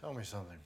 Tell me something.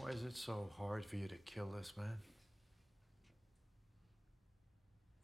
Why is it so hard for you to kill this man?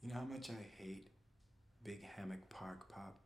You know how much I hate Big Hammock Park, Pop?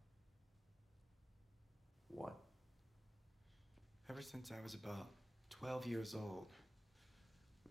What? Ever since I was about 12 years old,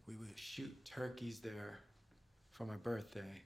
we would shoot turkeys there for my birthday.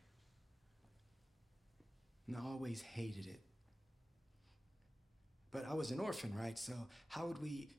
And I always hated it. But I was an orphan, right? So how would we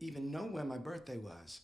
even know when my birthday was?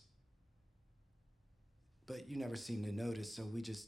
But you never seem to notice, so we just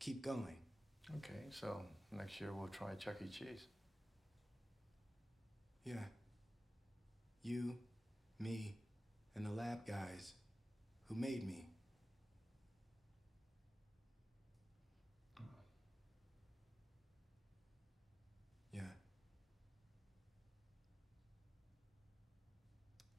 keep going. Okay, so next year we'll try Chuck E. Cheese. Yeah. You, me, and the lab guys who made me. Yeah.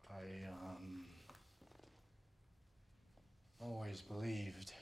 I, um. Always believed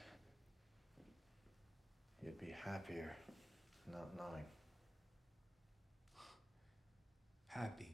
you'd be happier not knowing. Happy.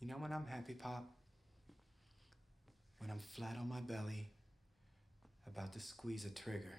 You know when I'm happy, Pop? When I'm flat on my belly, about to squeeze a trigger.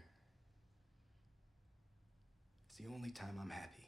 It's the only time I'm happy.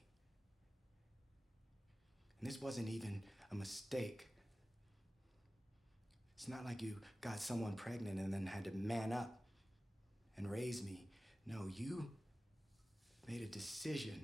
And this wasn't even a mistake. It's not like you got someone pregnant and then had to man up and raise me. No, you made a decision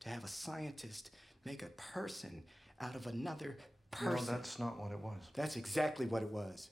to have a scientist make a person out of another person. No, that's not what it was. That's exactly what it was.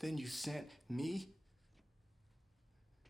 Then you sent me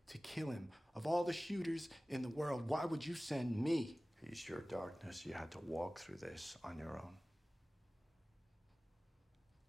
to kill him. Of all the shooters in the world, why would you send me? He's your darkness. You had to walk through this on your own.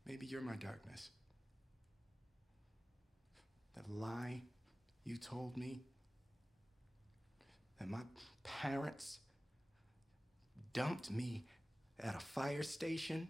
Maybe you're my darkness. That lie you told me that my parents dumped me at a fire station.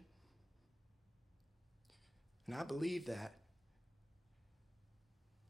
And I believe that.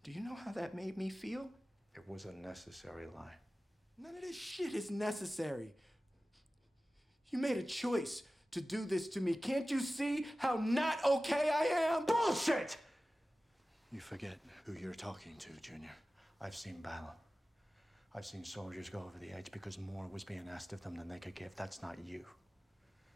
Do you know how that made me feel? It was a necessary lie. None of this shit is necessary. You made a choice to do this to me. Can't you see how not okay I am? Bullshit! You forget who you're talking to, Junior. I've seen battle. I've seen soldiers go over the edge because more was being asked of them than they could give. That's not you.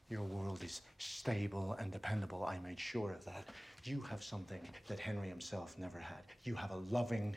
Your world is stable and dependable. I made sure of that. You have something that Henry himself never had. You have a loving,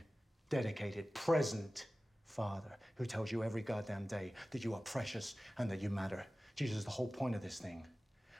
dedicated, present father who tells you every goddamn day that you are precious and that you matter. Jesus, the whole point of this thing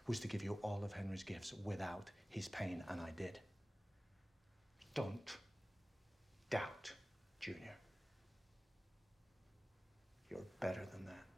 was to give you all of Henry's gifts without his pain, and I did. Don't doubt, Junior. You're better than that.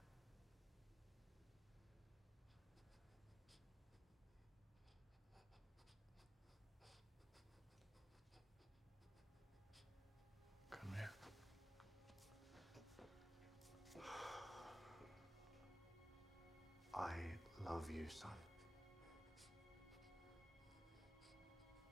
Love you, son.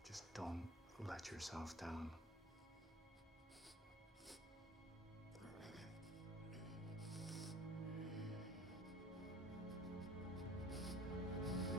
Just don't let yourself down.